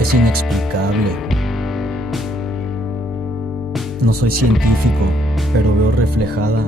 Es inexplicable. No soy científico, pero veo reflejada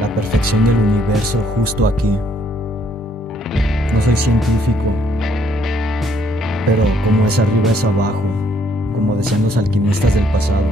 la perfección del universo justo aquí. No soy científico, pero como es arriba es abajo, como decían los alquimistas del pasado.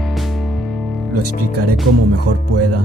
Lo explicaré como mejor pueda.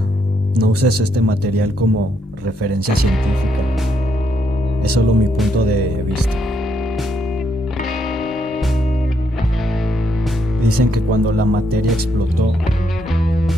No uses este material como referencia científica. Es solo mi punto de vista. Dicen que cuando la materia explotó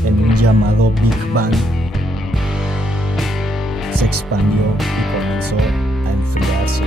en un llamado Big Bang, se expandió y comenzó a enfriarse.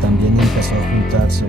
También empezó a juntarse,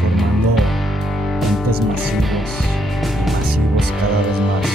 formando entes masivos y masivos cada vez más.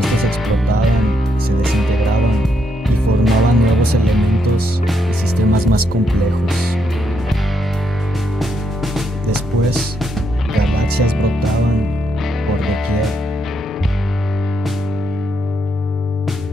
Estos explotaban, se desintegraban y formaban nuevos elementos y sistemas más complejos. Después, galaxias brotaban por doquier.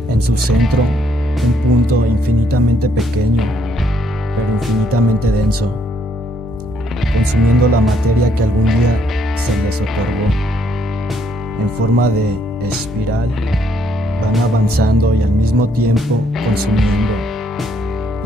En su centro, un punto infinitamente pequeño, pero infinitamente denso, consumiendo la materia que algún día se les otorgó. En forma de espiral, van avanzando y al mismo tiempo consumiendo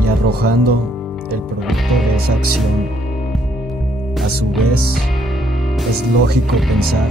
y arrojando el producto de esa acción a su vez, es lógico pensar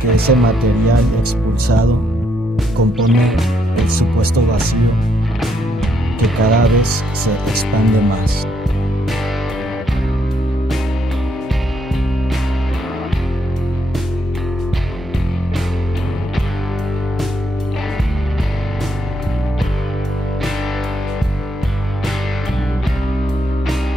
que ese material expulsado compone el supuesto vacío que cada vez se expande más.